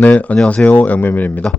네, 안녕하세요. 양매매입니다.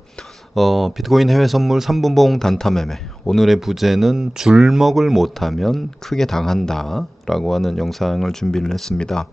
어, 비트코인 해외 선물 3분봉 단타 매매. 오늘의 부제는 줄먹을 못하면 크게 당한다. 라고 하는 영상을 준비를 했습니다.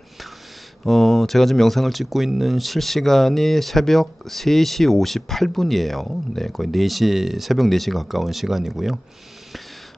어, 제가 지금 영상을 찍고 있는 실시간이 새벽 3시 58분이에요. 네, 거의 4시, 새벽 4시 가까운 시간이고요.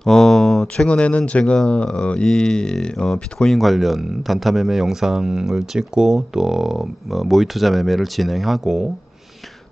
어, 최근에는 제가 어, 이 어, 비트코인 관련 단타 매매 영상을 찍고 또 어, 모의 투자 매매를 진행하고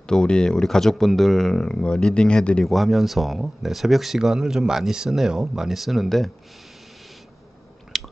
또 우리 우리 가족분들 뭐 리딩 해드리고 하면서 네, 새벽 시간을 좀 많이 쓰네요. 많이 쓰는데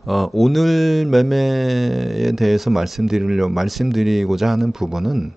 어, 오늘 매매에 대해서 말씀드리려 말씀드리고자 하는 부분은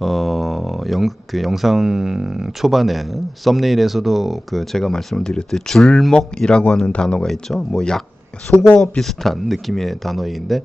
어, 영, 그 영상 초반에 썸네일에서도 그 제가 말씀을 드렸듯이 줄먹이라고 하는 단어가 있죠. 뭐 약, 속어 비슷한 느낌의 단어인데,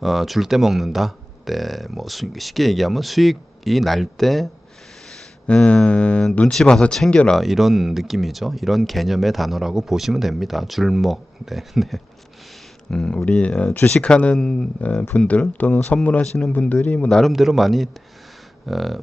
어, 줄 때 먹는다. 때, 뭐 수, 쉽게 얘기하면 수익이 날 때, 음, 눈치 봐서 챙겨라. 이런 느낌이죠. 이런 개념의 단어라고 보시면 됩니다. 줄먹. 네, 네. 음, 우리 어, 주식하는 어, 분들 또는 선물하시는 분들이 뭐 나름대로 많이 어,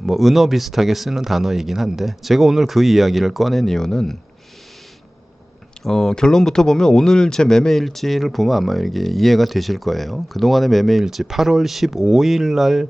뭐 은어 비슷하게 쓰는 단어이긴 한데 제가 오늘 그 이야기를 꺼낸 이유는 어, 결론부터 보면 오늘 제 매매 일지를 보면 아마 이게 이해가 되실 거예요. 그동안의 매매 일지 8월 15일 날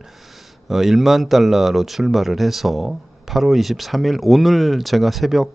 어, 1만 달러로 출발을 해서 8월 23일 오늘 제가 새벽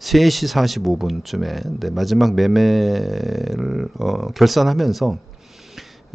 3시 45분쯤에 네, 마지막 매매를 어, 결산하면서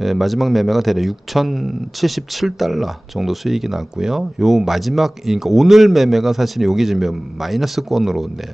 예, 마지막 매매가 대략 6,077달러 정도 수익이 났고요. 요 마지막 그러니까 오늘 매매가 사실 여기 지금 마이너스권으로 네.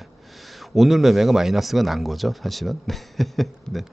오늘 매매가 마이너스가 난 거죠, 사실은. 네. 에,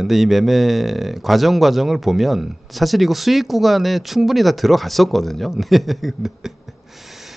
근데 이 매매 과정 과정을 보면 사실 이거 수익 구간에 충분히 다 들어갔었거든요. 네.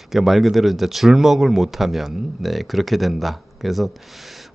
그러니까 말 그대로 진짜 줄먹을 못하면 네, 그렇게 된다. 그래서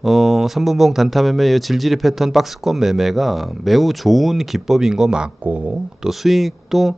어, 3분봉 단타 매매 질질이 패턴 박스권 매매가 매우 좋은 기법인 거 맞고 또 수익도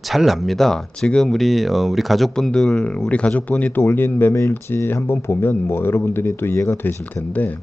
잘 납니다. 지금 우리 어, 우리 가족분들 우리 가족분이 또 올린 매매일지 한번 보면 뭐 여러분들이 또 이해가 되실 텐데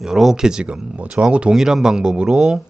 이렇게 지금 뭐 저하고 동일한 방법으로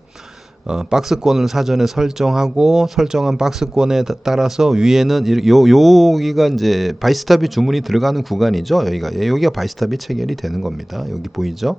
어, 박스권을 사전에 설정하고 설정한 박스권에 따- 따라서 위에는 이- 요 여기가 이제 바이스탑이 주문이 들어가는 구간이죠. 여기가 예, 여기가 바이스탑이 체결이 되는 겁니다. 여기 보이죠?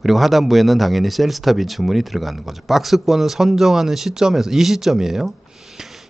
그리고 하단부에는 당연히 셀스탑이 주문이 들어가는 거죠. 박스권을 선정하는 시점에서 이 시점이에요.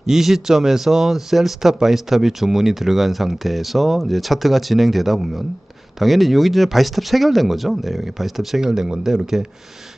이 시점에서 셀스탑 바이스탑이 주문이 들어간 상태에서 이제 차트가 진행되다 보면 당연히 여기 이제 바이스탑 체결된 거죠. 네, 여기 바이스탑 체결된 건데 이렇게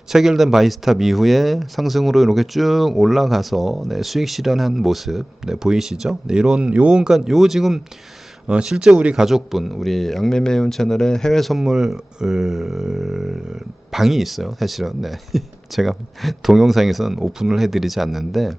체결된 바이스탑 이후에 상승으로 이렇게 쭉 올라가서 네, 수익 실현한 모습 네, 보이시죠? 네, 이런 요 그러니까 요 지금 어, 실제 우리 가족분 우리 양매매운 채널에 해외 선물 을, 방이 있어요. 사실은 네. 제가 동영상에서는 오픈을 해드리지 않는데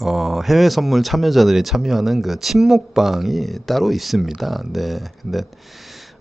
어, 해외 선물 참여자들이 참여하는 그 친목방이 따로 있습니다. 네. 근데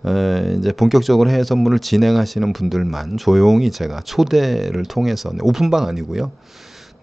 에, 이제 본격적으로 해외 선물을 진행하시는 분들만 조용히 제가 초대를 통해서 네, 오픈방 아니고요.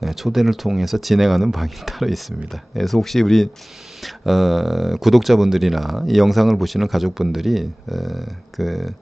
네, 초대를 통해서 진행하는 방이 따로 있습니다. 그래서 혹시 우리 어, 구독자분들이나 이 영상을 보시는 가족분들이 에, 그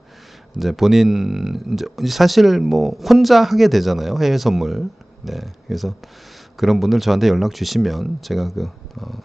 이제 본인 이제 사실 뭐 혼자 하게 되잖아요 해외 선물. 네, 그래서 그런 분들 저한테 연락 주시면 제가 그 어,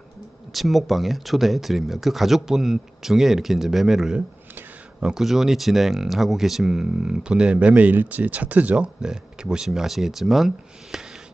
친목방에 초대해 드립니다. 그 가족분 중에 이렇게 이제 매매를 어, 꾸준히 진행하고 계신 분의 매매 일지 차트죠. 네, 이렇게 보시면 아시겠지만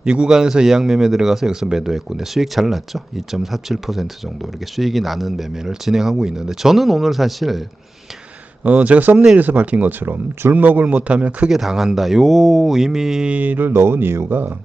이 구간에서 예약 매매 들어가서 여기서 매도했고, 네, 수익 잘 났죠. 2.47% 정도 이렇게 수익이 나는 매매를 진행하고 있는데 저는 오늘 사실 어, 제가 썸네일에서 밝힌 것처럼 줄먹을 못하면 크게 당한다. 요 의미를 넣은 이유가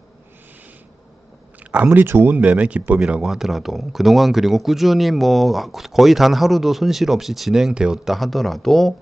아무리 좋은 매매 기법이라고 하더라도 그동안 그리고 꾸준히 뭐 거의 단 하루도 손실 없이 진행되었다 하더라도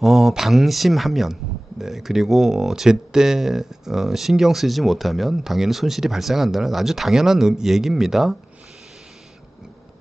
어, 방심하면 네, 그리고 제때 어, 신경 쓰지 못하면 당연히 손실이 발생한다는 아주 당연한 음- 얘기입니다.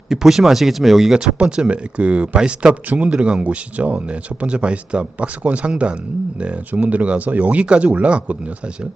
이 보시면 아시겠지만 여기가 첫 번째 매- 그 바이스탑 주문 들어간 곳이죠. 네, 첫 번째 바이스탑 박스권 상단 네, 주문 들어가서 여기까지 올라갔거든요, 사실.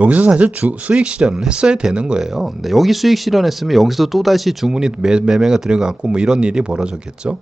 여기서 사실 주, 수익 실현을 했어야 되는 거예요. 근데 여기 수익 실현했으면 여기서 또 다시 주문이 매, 매매가 들어갔고 뭐 이런 일이 벌어졌겠죠.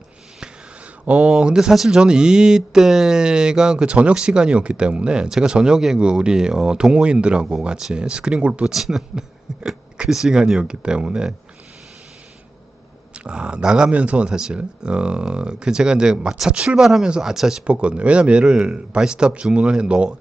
어, 근데 사실 저는 이때가 그 저녁 시간이었기 때문에 제가 저녁에 그 우리 어, 동호인들하고 같이 스크린 골프 치는 그 시간이었기 때문에 아, 나가면서 사실 어, 그 제가 이제 마차 출발하면서 아차 싶었거든요. 왜냐면 얘를 바이스탑 주문을 해 넣어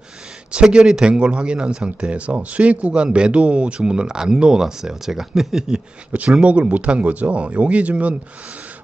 체결이 된 걸 확인한 상태에서 수익 구간 매도 주문을 안 넣어놨어요. 제가 줄먹을 못한 거죠. 여기 주면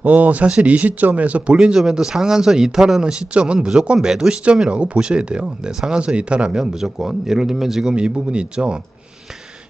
어, 사실 이 시점에서 볼린저밴드 상한선 이탈하는 시점은 무조건 매도 시점이라고 보셔야 돼요. 네, 상한선 이탈하면 무조건 예를 들면 지금 이 부분이 있죠.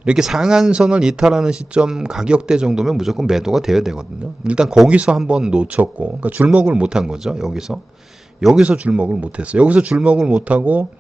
이렇게 상한선을 이탈하는 시점 가격대 정도면 무조건 매도가 되어야 되거든요. 일단 거기서 한번 놓쳤고, 그러니까 줄먹을 못한 거죠. 여기서 여기서 줄먹을 못했어요. 여기서 줄먹을 못하고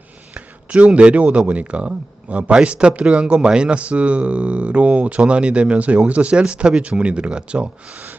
쭉 내려오다 보니까 아, 바이스탑 들어간 거 마이너스로 전환이 되면서 여기서 셀스탑이 주문이 들어갔죠.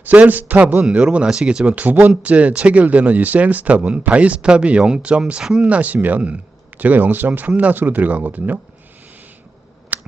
셀스탑은 여러분 아시겠지만 두 번째 체결되는 이 셀스탑은 바이스탑이 0.3 나시면 제가 0.3 낫으로 들어가거든요.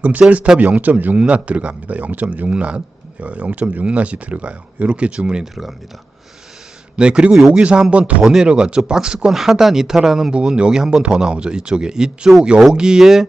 그럼 셀스탑이 0.6낫 들어갑니다. 0.6낫. 0.6낫이 들어가요. 이렇게 주문이 들어갑니다. 네, 그리고 여기서 한 번 더 내려갔죠. 박스권 하단 이탈하는 부분 여기 한 번 더 나오죠. 이쪽에. 이쪽 여기에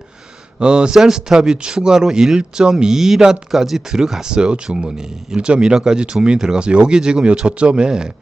어, 셀스탑이 추가로 1.2랏까지 들어갔어요. 주문이. 1.2랏까지 주문이 들어가서 여기 지금 요 저점에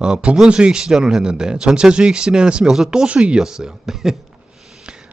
어, 부분 수익 실현을 했는데 전체 수익 실현했으면 여기서 또 수익이었어요.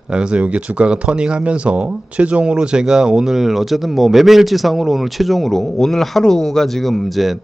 네. 아, 그래서 여기 주가가 터닝하면서 최종으로 제가 오늘 어쨌든 뭐 매매일지상으로 오늘 최종으로 오늘 하루가 지금 이제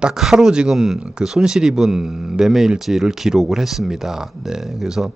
딱 하루 지금 그 손실 입은 매매일지를 기록을 했습니다. 네. 그래서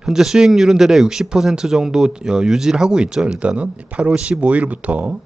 현재 수익률은 대략 60% 정도 어, 유지를 하고 있죠. 일단은 8월 15일부터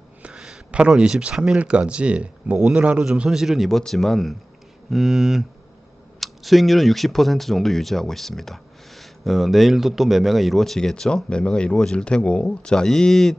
8월 23일까지 뭐 오늘 하루 좀 손실은 입었지만 음 수익률은 60% 정도 유지하고 있습니다. 어, 내일도 또 매매가 이루어지겠죠. 매매가 이루어질 테고 자, 이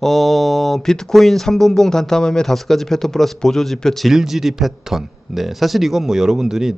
어, 비트코인 3분봉 단타 매매 다섯 가지 패턴 플러스 보조 지표 질질이 패턴. 네, 사실 이건 뭐 여러분들이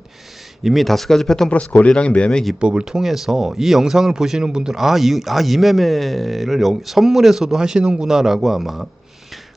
이미 다섯 가지 패턴 플러스 거래량의 매매 기법을 통해서 이 영상을 보시는 분들 아, 이, 아, 이 매매를 여기 선물에서도 하시는구나라고 아마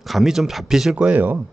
감이 좀 잡히실 거예요.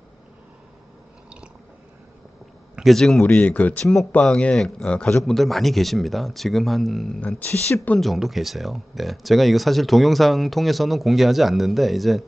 이게 지금 우리 그 친목방에 어, 가족분들 많이 계십니다. 지금 한, 한 70분 정도 계세요. 네. 제가 이거 사실 동영상 통해서는 공개하지 않는데, 이제,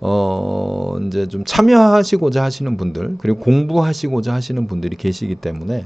어, 이제 좀 참여하시고자 하시는 분들, 그리고 공부하시고자 하시는 분들이 계시기 때문에,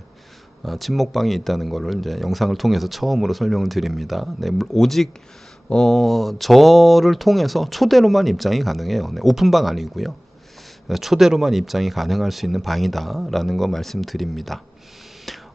어, 친목방이 있다는 거를 이제 영상을 통해서 처음으로 설명을 드립니다. 네. 오직, 어, 저를 통해서 초대로만 입장이 가능해요. 네. 오픈방 아니고요. 초대로만 입장이 가능할 수 있는 방이다라는 거 말씀드립니다.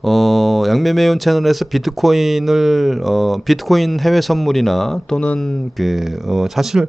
어, 양매매운 채널에서 비트코인을 어, 비트코인 해외 선물이나 또는 그 어, 사실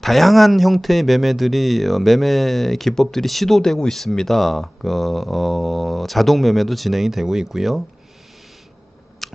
다양한 형태의 매매들이 어, 매매 기법들이 시도되고 있습니다. 그, 어, 자동 매매도 진행이 되고 있고요.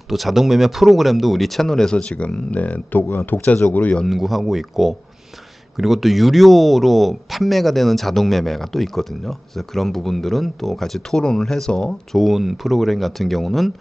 또 자동 매매 프로그램도 우리 채널에서 지금 네, 독, 독자적으로 연구하고 있고 그리고 또 유료로 판매가 되는 자동 매매가 또 있거든요. 그래서 그런 부분들은 또 같이 토론을 해서 좋은 프로그램 같은 경우는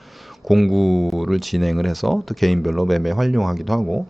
공구를 진행을 해서 또 개인별로 매매 활용하기도 하고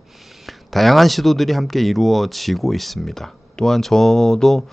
다양한 시도들이 함께 이루어지고 있습니다. 또한 저도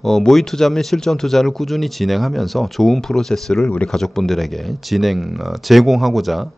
어, 모의 투자 및 실전 투자를 꾸준히 진행하면서 좋은 프로세스를 우리 가족분들에게 진행 어, 제공하고자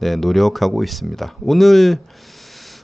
네, 노력하고 있습니다. 오늘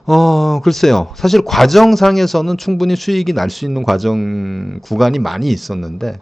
어, 글쎄요. 사실 과정상에서는 충분히 수익이 날 수 있는 과정 구간이 많이 있었는데,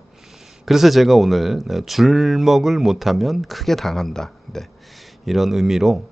그래서 제가 오늘 네, 줄먹을 못하면 크게 당한다. 네. 이런 의미로,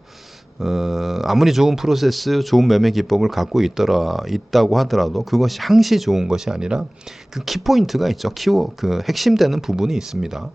어, 아무리 좋은 프로세스, 좋은 매매 기법을 갖고 있더라, 있다고 하더라도 그것이 항시 좋은 것이 아니라 그 키포인트가 있죠. 키워, 그 핵심되는 부분이 있습니다.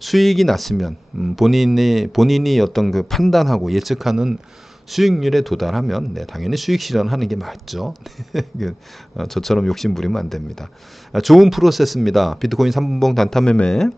수익이 났으면, 음, 본인이, 본인이 어떤 그 판단하고 예측하는 수익률에 도달하면 네, 당연히 수익 실현하는 게 맞죠. 그, 어, 저처럼 욕심 부리면 안 됩니다. 아, 좋은 프로세스입니다. 비트코인 3분봉 단타 매매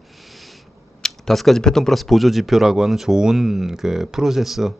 다섯 가지 패턴 플러스 보조 지표라고 하는 좋은 그 프로세스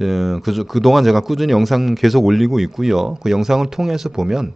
예, 그, 그동안 제가 꾸준히 영상 계속 올리고 있고요. 그 영상을 통해서 보면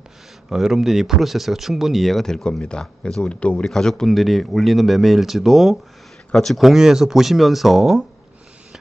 어, 여러분들이 이 프로세스가 충분히 이해가 될 겁니다. 그래서 우리 또 우리 가족분들이 올리는 매매일지도 같이 공유해서 보시면서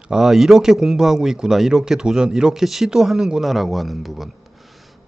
아, 이렇게 공부하고 있구나. 이렇게 도전, 이렇게 시도하는구나라고 하는 부분.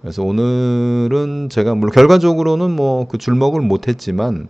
그래서 오늘은 제가 물론 결과적으로는 뭐 그 줄먹을 못했지만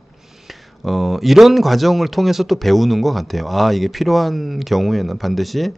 어, 이런 과정을 통해서 또 배우는 것 같아요. 아, 이게 필요한 경우에는 반드시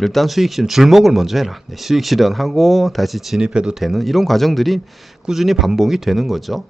일단 수익 실현, 줄먹을 먼저 해라. 네, 수익 실현하고 다시 진입해도 되는 이런 과정들이 꾸준히 반복이 되는 거죠.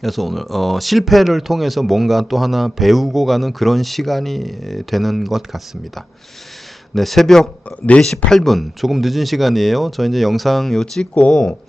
그래서 오늘 어, 실패를 통해서 뭔가 또 하나 배우고 가는 그런 시간이 되는 것 같습니다. 네, 새벽 4시 8분 조금 늦은 시간이에요. 저 이제 영상 요 찍고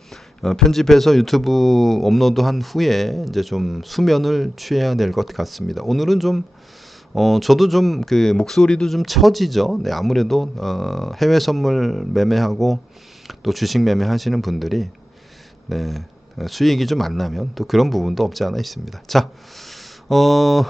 어, 편집해서 유튜브 업로드한 후에 이제 좀 수면을 취해야 될 것 같습니다. 오늘은 좀 어, 저도 좀 그 목소리도 좀 처지죠. 네, 아무래도 어, 해외 선물 매매하고 또 주식 매매하시는 분들이 네, 수익이 좀 안 나면 또 그런 부분도 없지 않아 있습니다. 자, 어,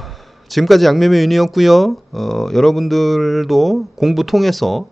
지금까지 양매매 윤이었고요. 어, 여러분들도 공부 통해서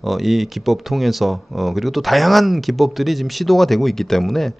어, 이 기법 통해서 어, 그리고 또 다양한 기법들이 지금 시도가 되고 있기 때문에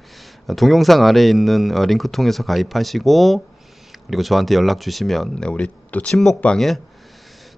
동영상 아래에 있는 어, 링크 통해서 가입하시고 그리고 저한테 연락 주시면 네, 우리 또 친목방에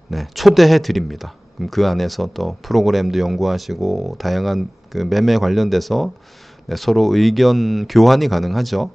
네, 초대해 드립니다. 그럼 그 안에서 또 프로그램도 연구하시고 다양한 그 매매 관련돼서 네, 서로 의견 교환이 가능하죠.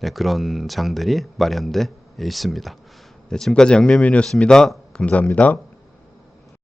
네, 그런 장들이 마련돼 있습니다. 네, 지금까지 양매민이었습니다. 감사합니다.